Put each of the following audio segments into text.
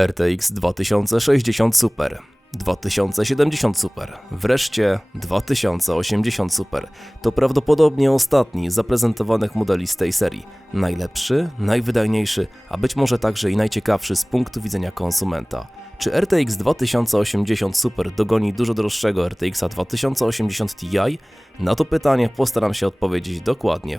RTX 2060 Super, 2070 Super, wreszcie 2080 Super. To prawdopodobnie ostatni z zaprezentowanych modeli z tej serii. Najlepszy, najwydajniejszy, a być może także i najciekawszy z punktu widzenia konsumenta. Czy RTX 2080 Super dogoni dużo droższego RTX 2080 Ti? Na to pytanie postaram się odpowiedzieć dokładnie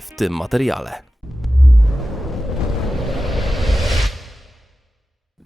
w tym materiale.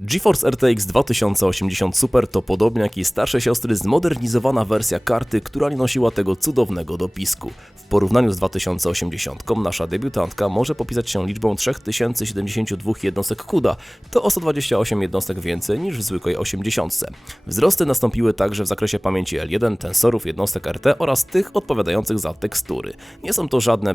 GeForce RTX 2080 Super to podobnie jak jej starsze siostry zmodernizowana wersja karty, która nie nosiła tego cudownego dopisku. W porównaniu z 2080 nasza debiutantka może popisać się liczbą 3072 jednostek CUDA, to o 128 jednostek więcej niż w zwykłej 80. Wzrosty nastąpiły także w zakresie pamięci L1, tensorów jednostek RT oraz tych odpowiadających za tekstury. Nie są to żadne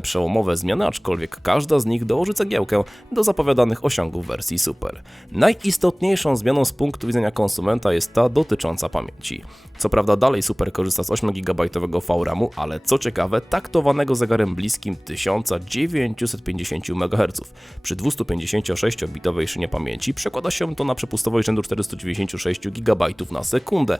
przełomowe zmiany, aczkolwiek każda z nich dołoży cegiełkę do zapowiadanych osiągów wersji Super. Najistotniejsze Najistotniejszą zmianą z punktu widzenia konsumenta jest ta dotycząca pamięci. Co prawda dalej Super korzysta z 8 GB VRAMu, ale co ciekawe, taktowanego zegarem bliskim 1950 MHz. Przy 256-bitowej szynie pamięci przekłada się to na przepustowość rzędu 496 GB na sekundę,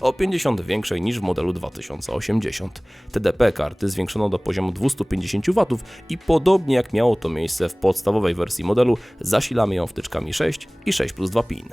o 50 większej niż w modelu 2080. TDP karty zwiększono do poziomu 250 W i podobnie jak miało to miejsce w podstawowej wersji modelu, zasilamy ją wtyczkami 6 i 6 plus 2 pin.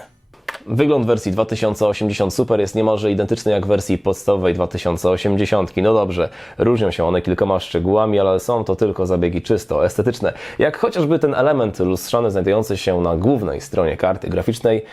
Wygląd wersji 2080 Super jest niemalże identyczny jak wersji podstawowej 2080. No dobrze, różnią się one kilkoma szczegółami, ale są to tylko zabiegi czysto estetyczne. Jak chociażby ten element lustrzany znajdujący się na głównej stronie karty graficznej.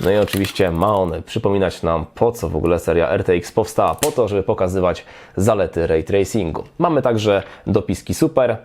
No i oczywiście ma on przypominać nam, po co w ogóle seria RTX powstała. Po to, żeby pokazywać zalety ray tracingu. Mamy także dopiski Super,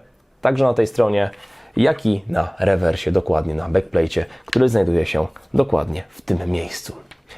także na tej stronie jak i na rewersie, dokładnie na backplate, który znajduje się dokładnie w tym miejscu.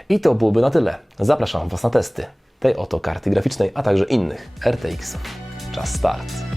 I to byłoby na tyle. Zapraszam Was na testy tej oto karty graficznej, a także innych RTX. Czas start.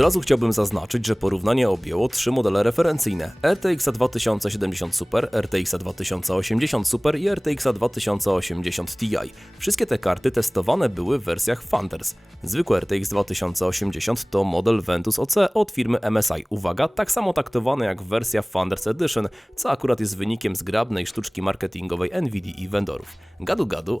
Od razu chciałbym zaznaczyć, że porównanie objęło trzy modele referencyjne: RTX 2070 Super, RTX 2080 Super i RTX 2080 Ti. Wszystkie te karty testowane były w wersjach Founders. Zwykły RTX 2080 to model Ventus OC od firmy MSI. Uwaga, tak samo taktowany jak wersja Founders Edition, co akurat jest wynikiem zgrabnej sztuczki marketingowej Nvidia i vendorów. Gadu gadu,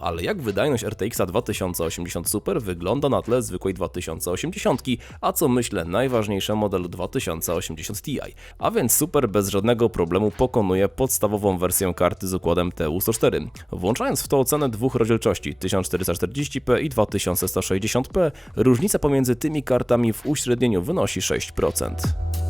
ale jak wydajność RTX 2080 Super wygląda na tle zwykłej 2080, a co myślę najważniejsze modelu 2080 Ti, a więc Super bez żadnego problemu pokonuje podstawową wersję karty z układem TU104. Włączając w to ocenę dwóch rozdzielczości 1440p i 2160p, różnica pomiędzy tymi kartami w uśrednieniu wynosi 6%.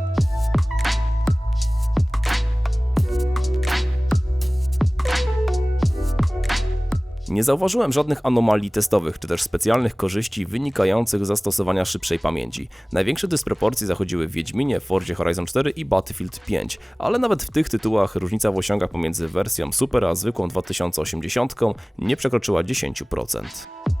Nie zauważyłem żadnych anomalii testowych, czy też specjalnych korzyści wynikających z zastosowania szybszej pamięci. Największe dysproporcje zachodziły w Wiedźminie, Forzie Horizon 4 i Battlefield 5, ale nawet w tych tytułach różnica w osiągach pomiędzy wersją Super a zwykłą 2080 nie przekroczyła 10%.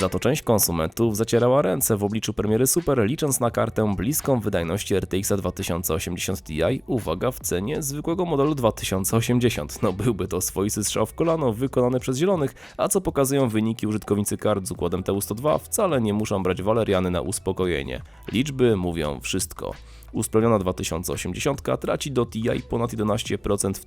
Za to część konsumentów zacierała ręce w obliczu premiery Super, licząc na kartę bliską wydajności RTX 2080 Ti, uwaga, w cenie zwykłego modelu 2080. No byłby to swoisty strzał w kolano wykonany przez zielonych, a co pokazują wyniki użytkownicy kart z układem TU102, wcale nie muszą brać waleriany na uspokojenie. Liczby mówią wszystko. Usprawniona 2080 traci do TI ponad 11% w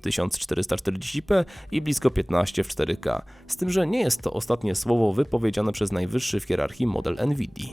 1440p i blisko 15% w 4K. Z tym, że nie jest to ostatnie słowo wypowiedziane przez najwyższy w hierarchii model Nvidia.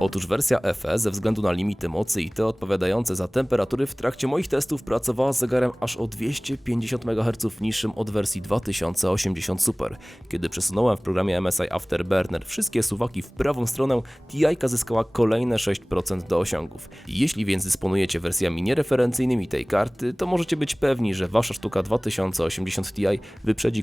Otóż wersja FE ze względu na limity mocy i te odpowiadające za temperatury w trakcie moich testów pracowała z zegarem aż o 250 MHz niższym od wersji 2080 Super. Kiedy przesunąłem w programie MSI Afterburner wszystkie suwaki w prawą stronę, TI zyskała kolejne 6% do osiągów. Jeśli więc dysponujecie wersjami niereferencyjnymi tej karty, to możecie być pewni, że wasza sztuka 2080 Ti wyprzedzi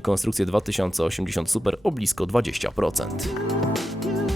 konstrukcję 2080 Super o blisko 20%.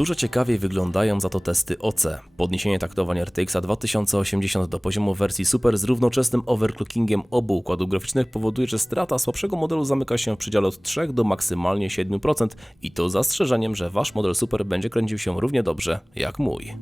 Dużo ciekawiej wyglądają za to testy OC. Podniesienie taktowań RTX 2080 do poziomu wersji Super z równoczesnym overclockingiem obu układów graficznych powoduje, że strata słabszego modelu zamyka się w przedziale od 3 do maksymalnie 7% i to zastrzeżeniem, że wasz model Super będzie kręcił się równie dobrze jak mój.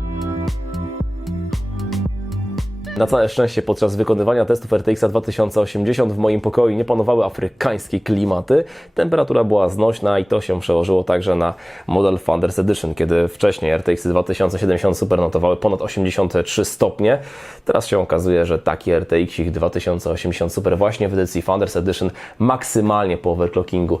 Na całe szczęście podczas wykonywania testów RTX 2080 w moim pokoju nie panowały afrykańskie klimaty. Temperatura była znośna i to się przełożyło także na model Founders Edition, kiedy wcześniej RTX 2070 Super notowały ponad 83 stopnie. Teraz się okazuje, że taki RTX 2080 Super właśnie w edycji Founders Edition maksymalnie po overclockingu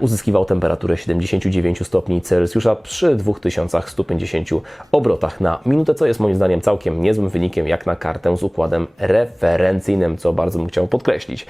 uzyskiwał temperaturę 79 stopni Celsjusza przy 2150 obrotach na minutę, co jest moim zdaniem całkiem niezłym wynikiem jak na kartę z układem referencyjnym, co bardzo bym chciał podkreślić.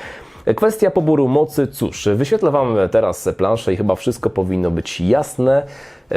Kwestia poboru mocy, cóż, wyświetlę Wam teraz planszę i chyba wszystko powinno być jasne.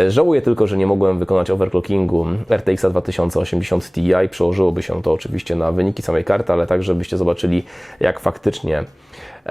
Żałuję tylko, że nie mogłem wykonać overclockingu RTX 2080 Ti. Przełożyłoby się to oczywiście na wyniki samej karty, ale tak, żebyście zobaczyli, jak faktycznie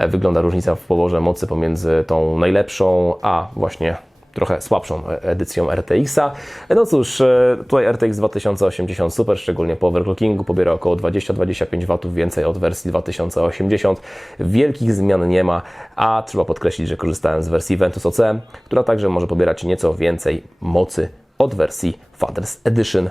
wygląda różnica w poborze mocy pomiędzy tą najlepszą, a właśnie trochę słabszą edycją RTX-a. No cóż, e, tutaj RTX 2080 Super, szczególnie po overclockingu, pobiera około 20-25 W więcej od wersji 2080. Wielkich zmian nie ma, a trzeba podkreślić, że korzystałem z wersji Ventus OC, która także może pobierać nieco więcej mocy od wersji Fathers Edition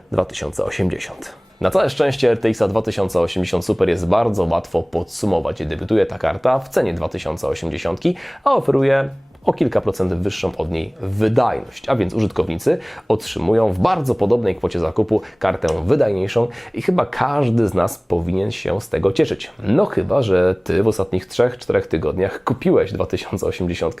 2080. Na całe szczęście RTX 2080 Super jest bardzo łatwo podsumować. Debiutuje ta karta w cenie 2080, a oferuje o kilka procent wyższą od niej wydajność, a więc użytkownicy otrzymują w bardzo podobnej kwocie zakupu kartę wydajniejszą i chyba każdy z nas powinien się z tego cieszyć. No chyba, że Ty w ostatnich 3-4 tygodniach kupiłeś 2080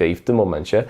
i w tym momencie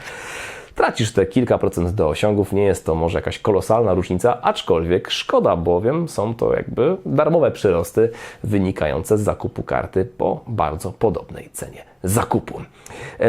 tracisz te kilka procent do osiągów. Nie jest to może jakaś kolosalna różnica, aczkolwiek szkoda, bowiem są to jakby darmowe przyrosty wynikające z zakupu karty po bardzo podobnej cenie zakupu.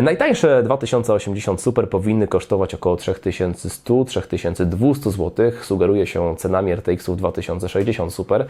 Najtańsze 2080 Super powinny kosztować około 3100-3200 zł. Sugeruje się cenami RTX-ów 2060 Super,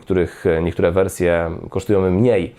których niektóre wersje kosztują mniej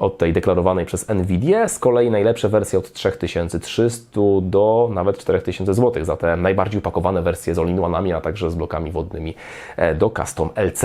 od tej deklarowanej przez Nvidia. Z kolei najlepsze wersje od 3300 do nawet 4000 zł za te najbardziej upakowane wersje z all-in-one'ami, a także z blokami wodnymi e, do Custom LC.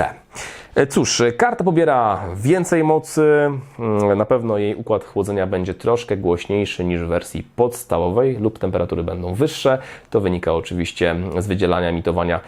E, cóż, karta pobiera więcej mocy, mm, na pewno jej układ chłodzenia będzie troszkę głośniejszy niż w wersji podstawowej lub temperatury będą wyższe. To wynika oczywiście z wydzielania, emitowania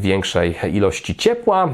większej ilości ciepła.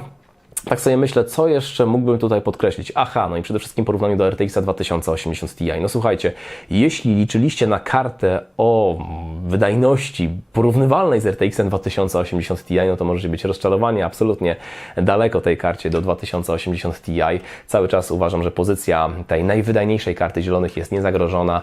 Tak sobie myślę, co jeszcze mógłbym tutaj podkreślić. Aha, no i przede wszystkim porównanie do RTX 2080 Ti. No słuchajcie, jeśli liczyliście na kartę o wydajności porównywalnej z RTX 2080 Ti, no to możecie być rozczarowani. Absolutnie daleko tej karcie do 2080 Ti. Cały czas uważam, że pozycja tej najwydajniejszej karty zielonych jest niezagrożona.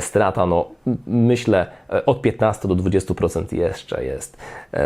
Strata, no myślę, od 15 do 20% jeszcze jest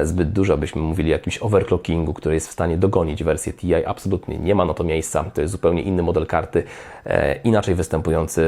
zbyt dużo, byśmy mówili o jakimś overclockingu, który jest w stanie dogonić wersję TI absolutnie nie ma na to miejsca. To jest zupełnie inny model karty, e, inaczej występujący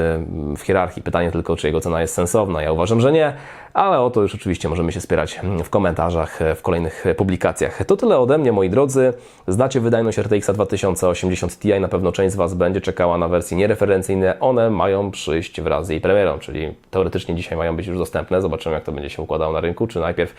w hierarchii. Pytanie tylko, czy jego cena jest sensowna. Ja uważam, że nie, ale o to już oczywiście możemy się spierać w komentarzach, w kolejnych publikacjach. To tyle ode mnie, moi drodzy. Znacie wydajność RTX 2080 Ti, na pewno część z Was będzie czekała na wersje niereferencyjne. One mają przyjść wraz z jej premierą, czyli teoretycznie dzisiaj mają być już dostępne. Zobaczymy, jak to będzie się układało na rynku, czy najpierw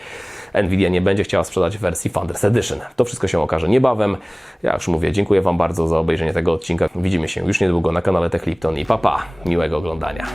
Nvidia nie będzie chciała sprzedać wersji Founders Edition. To wszystko się okaże niebawem. Ja już mówię, dziękuję Wam bardzo za obejrzenie tego odcinka. Widzimy się już niedługo na kanale TechLipton i papa, miłego oglądania.